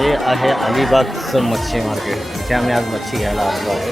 हे आहे अलिबागचं मच्छी मार्केट. इथे आम्ही आज मच्छी आलो आहे.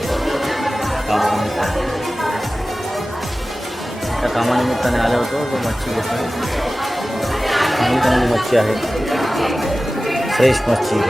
कामानिमित्ताने त्या कामानिमित्ताने आलो होतो तो मच्छी घेतो चांगली मच्छी आहे. फ्रेश मच्छी.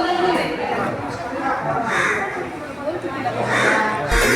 मच्छी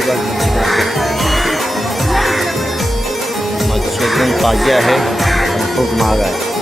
मार्केट मच्छी एकदम ताजी आहे पण खूप महाग आहे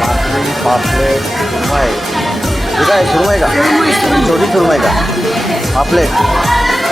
मासळी, पापलेट सुरमई हे काय सुरमई का। छोटी सुरमई का। पापलेट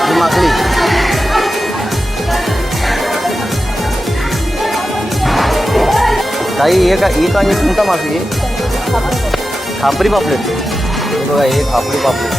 ही माकडी ताई हे का एक आणि कोणता मासळी खापरी पापलेट. हे बघा हे खापरी पापलेट.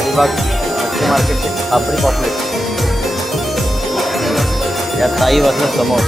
अलिबाग मच्छी मार्केटचे खापरी पापलेट. या ताई बसल्या समोर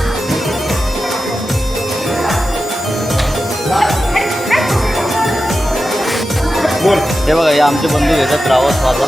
हे बघा हे आमचे बंधू घेतात रावस माझा.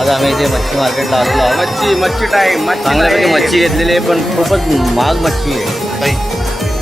आज आम्ही इथे मच्छी मार्केटला आलेलो आहोत. मच्छी मच्छी टाईम चांगल्यापैकी. मच्छी घेतलेली आहे पण खूपच महाग मच्छी आहे.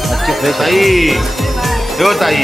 ताई. फ्रेश हो ताई.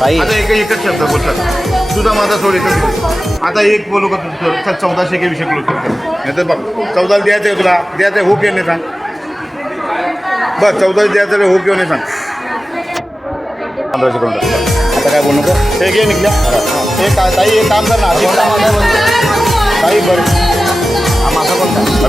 ताई. आता एक एकच शब्द बोलतात तुझा माझा सोड एकच. आता एक बोलू का तुझं? चौदाशे के विषय क्लोज करतो नाही तर बघ चौदाला द्यायचं आहे तुला. द्यायचं आहे हो किंवा नाही सांग? बस चौदाला द्यायचं आहे हो किंवा नाही सांग? पंधराशे करून. आता काय बोलू नको? हे घे निघल्या हे ताई एक काम कर ना. ताई बरं.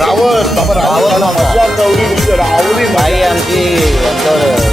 रावस बाबा मासा. मच्छी आणि गौरी रावरी ताई आमची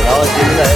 रावस दिलेलं आहे.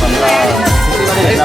पंधरा केलं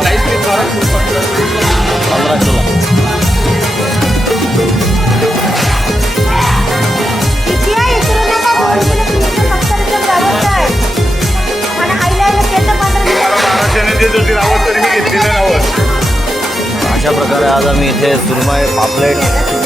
अशा प्रकारे आज आम्ही इथे सुरमई पापलेट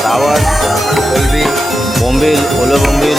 रावस कोलबी बोंबील ओलं बोंबील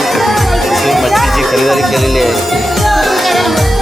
अशी मच्छीची खरेदी केलेली आहे.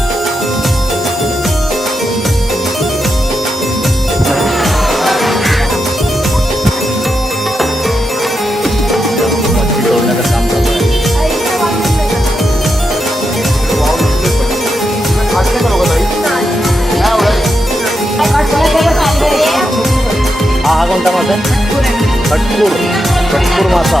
आहे खटपूर मासा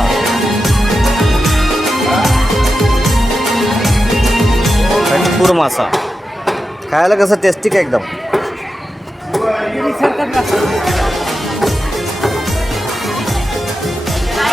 खटपूर मासा खायला कसं टेस्टी का एकदम?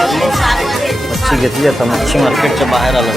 मच्छी घेतली आता मच्छी मार्केटच्या बाहेर आलं.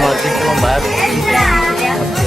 मार्केटच्या मग बाहेर.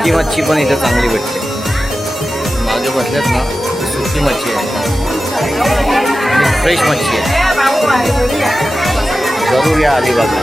सुकी मच्छी पण इथं चांगली भेटते. मागे बसल्यात ना सुकी मच्छी आहे. फ्रेश मच्छी आहे. जरूर या अलिबागला.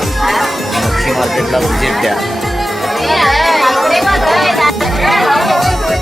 मच्छी मार्केटला व्हिजिट द्या.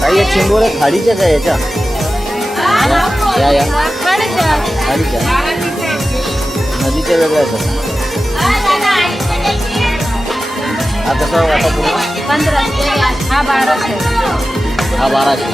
काही या चिंबोऱ्या खाडीच्या काय याच्या? या या. खाडीच्या. नदीच्या वेगळ्या आहेत. हा कसा आता पूर्ण हा बाराशे. हा बाराशे.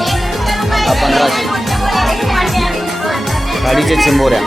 हा पंधराशे. गाडीच्या चिंबोऱ्या.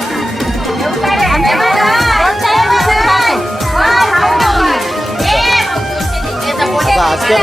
आता आजकर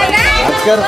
आजकर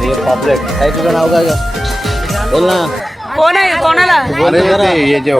हे पापलेट. काय तुझं नाव काय? बोल ना. कोण आहे? कोणाला? अरे. ते हे जे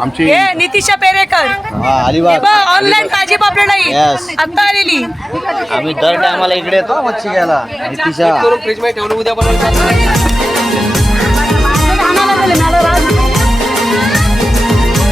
आमची हे नितिशा पेरेकर. हा अलिबाग. ऑनलाईन ताजी पापलेट नाही Yes. आता आलेली. आम्ही दर टायमाला इकडे येतो मच्छी घ्यायला. नितिशा.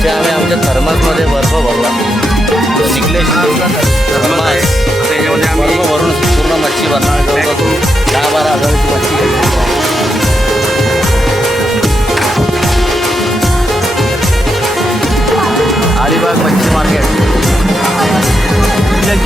ते आम्ही आमच्या थर्मासमध्ये बर्फ भरला. तो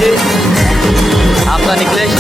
जी आपका निकलेश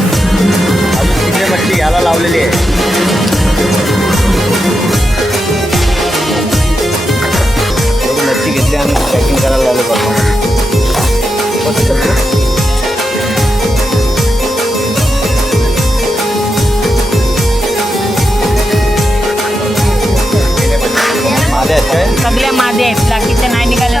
सगळ्या मादे आहेत बाकीच्या नाही निघाल्या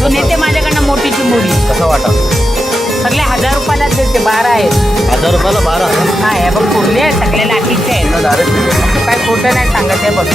तो नेते माझ्याकडनं मोठी चिंबोरी कसा वाटा? सगळे हजार रुपयालाच देते बारा आहेत. हजार रुपयाला बारा? हा हे बघ कुर्ले आहेत सगळे लाठीचे. आहेत काय खोटं नाही सांगत आहे बघ.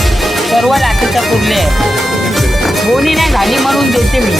सर्व लाठीच्या कुर्ले आहेत. बोनी नाही झाली म्हणून देते मी.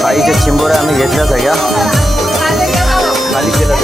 साईच्या चिंबोऱ्या आम्ही घेतल्या सगळ्या खाली केल्या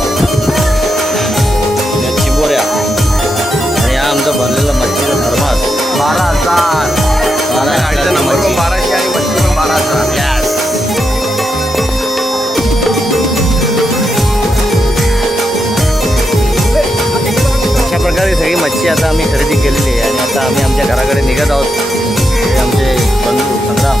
मच्छी आता आम्ही खरेदी केलेली आहे आणि आता आम्ही आमच्या घराकडे निघत आहोत. हे आमचे बंधू संग्राम.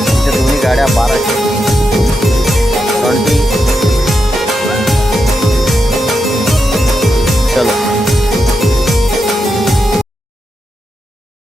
आमच्या दोन्ही गाड्या बाराशे.